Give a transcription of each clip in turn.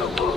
No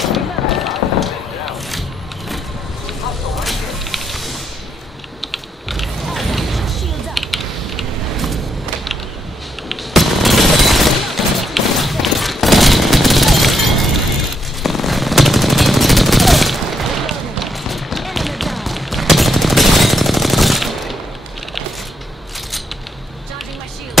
по силам.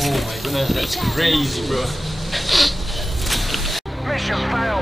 Oh my goodness, that's crazy, bro. Mission failed.